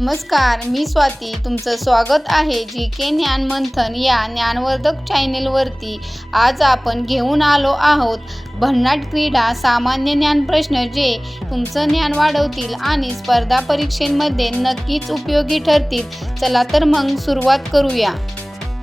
नमस्कार मी स्वाती. तुमचं स्वागत आहे जी के ज्ञान मंथन या ज्ञानवर्धक चॅनेलवरती. आज आपण घेऊन आलो आहोत भन्नाट क्रीडा सामान्य ज्ञान प्रश्न जे तुमचं ज्ञान वाढवतील आणि स्पर्धा परीक्षेमध्ये नक्कीच उपयोगी ठरतील. चला तर मग सुरुवात करूया.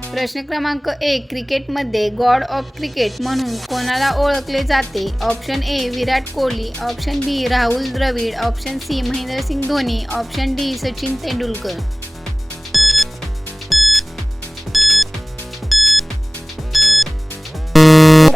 प्रश्न क्रमांक एक क्रिकेटमध्ये गॉड ऑफ क्रिकेट म्हणून कोणाला ओळखले जाते? Option A Virat Kohli. Option B Rahul Dravid. Option C Mahendrasingh Dhoni. Option D Sachin Tendulkar.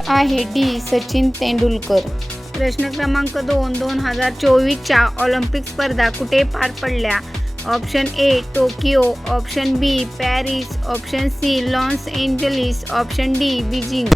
आहे डी सचिन तेंडुलकर. प्रश्न क्रमांक दोन दोन हजार चोवीसच्या ऑलिम्पिक स्पर्धा कुठे पार पडल्या? Option A, Tokyo, option B, Paris, option C, Los Angeles, option D, Beijing.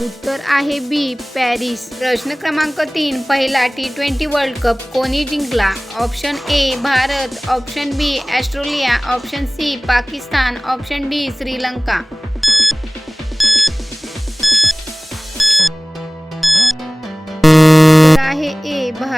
उत्तर आहे बी, पॅरिस. प्रश्न क्रमांक तीन, पहिला टी ट्वेंटी वर्ल्ड कप कोणी जिंकला? Option A, Bharat, option B, Australia, option C, Pakistan, option D, Sri Lanka.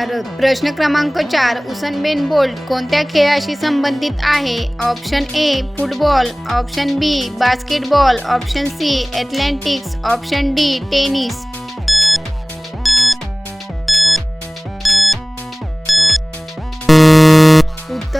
Bharat प्रश्न क्रमांक चार, उसन बोल्ट कोणत्या खेळाशी संबंधित आहे? Option A, football. Option B, basketball. Option C athletics option D, tennis.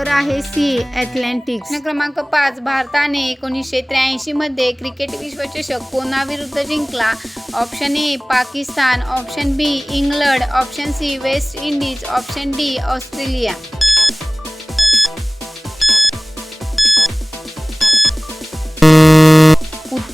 उत्तर आहे सी ॲथलेटिक्स क्रमांक पाच भारताने एकोणीसशे त्र्याऐंशी मध्ये क्रिकेट विश्वचषक कोणाविरुद्ध जिंकला? Option A Pakistan. Option B England. Option C West Indies option D Australia.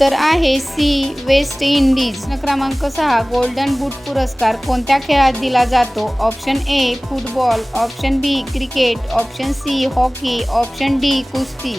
उत्तर आहे सी वेस्ट इंडिज. क्रमांक सहा गोल्डन बूट पुरस्कार. कोणत्या खेळात दिला जातो? Option A football. Option B cricket. Option C hockey. Option D कुस्ती.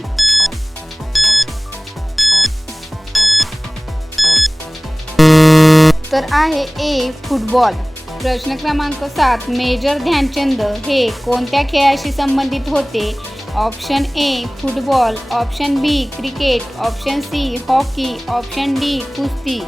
तर आहे ए फुटबॉल. प्रश्न क्रमांक सात मेजर ध्यानचंद. हे कोणत्या खेळाशी संबंधित होते? Option A football option B cricket option C hockey option D कुस्ती.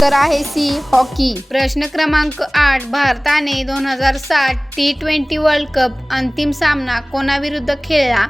तर आहे सी हॉकी. प्रश्न क्रमांक आठ भारताने दोन हजार सात टी ट्वेंटी वर्ल्ड कप अंतिम सामना कोणाविरुद्ध खेळला?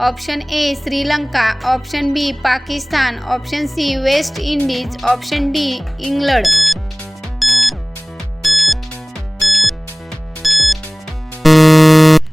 Option A Sri Lanka option B Pakistan option C West Indies option D England.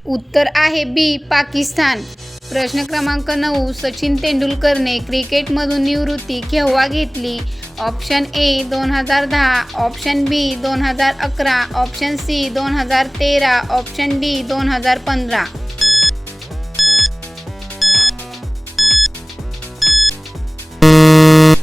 उत्तर आहे बी पाकिस्तान. प्रश्न क्रमांक नऊ सचिन तेंडुलकरने क्रिकेटमधून निवृत्ती केव्हा घेतली? ऑप्शन ए दोन हजार दहा. ऑप्शन बी दोन हजार अकरा. ऑप्शन सी दोन हजार तेरा. ऑप्शन डी दोन हजार पंधरा.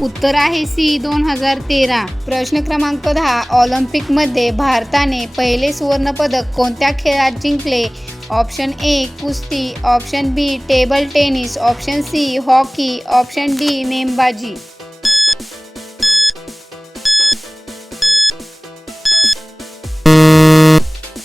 उत्तर आहे सी दोन हजार तेरा. प्रश्न क्रमांक दहा ऑलिम्पिकमध्ये भारताने पहिले सुवर्णपदक कोणत्या खेळात जिंकले? ऑप्शन ए कुस्ती. Option B table tennis. Option C hockey. Option D नेमबाजी.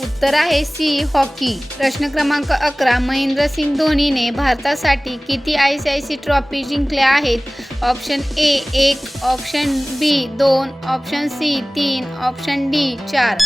उत्तर आहे सी हॉकी. प्रश्न क्रमांक अकरा महेंद्रसिंग धोनीने भारतासाठी किती I C I C trophy जिंकल्या आहेत? ऑप्शन ए एक. ऑप्शन बी दोन. ऑप्शन सी तीन. ऑप्शन डी चार.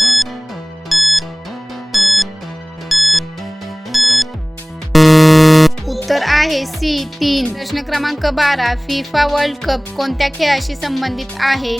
आहे. सी तीन. प्रश्न क्रमांक बारा फिफा वर्ल्ड कप कोणत्या खेळाशी संबंधित आहे?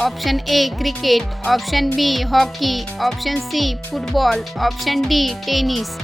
Option A cricket. Option B hockey. Option C football. Option D tennis.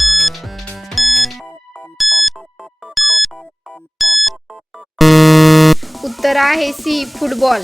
उत्तर आहे सी फुटबॉल.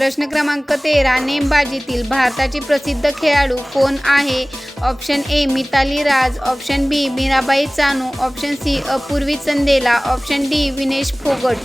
प्रश्न क्रमांक तेरा नेमबाजीतील भारताची प्रसिद्ध खेळाडू कोण आहे? Option A Mithali Raj option B Mirabai Chanu option C Apurvi Chandela option D Vinesh Phogat.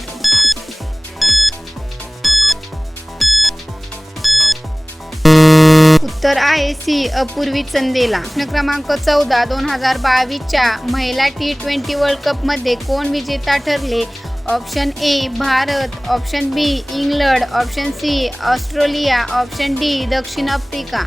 उत्तर आहे सी अपूर्वी चंदेला. प्रश्न क्रमांक चौदा दोन हजार बावीसच्या महिला टी ट्वेंटी वर्ल्ड कपमध्ये कोण विजेता ठरले? Option A Bharat. Option B England. Option C Australia. Option D दक्षिण आफ्रिका.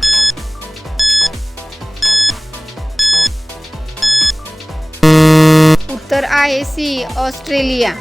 उत्तर आहे सी ऑस्ट्रेलिया.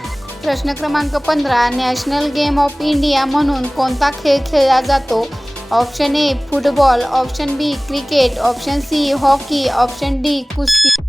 प्रश्न क्रमांक पंधरा नॅशनल गेम ऑफ इंडिया म्हणून कोणता खेळ खेळला जातो? Option A football. Option B cricket. Option C hockey. Option D कुस्ती.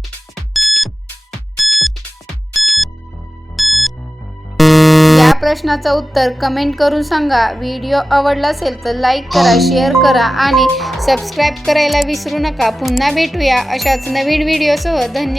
प्रश्नाचं उत्तर कमेंट करून सांगा. व्हिडिओ आवडला असेल तर लाईक करा शेअर करा आणि सबस्क्राईब करायला विसरू नका. पुन्हा भेटूया अशाच नवीन व्हिडिओसह. धन्यवाद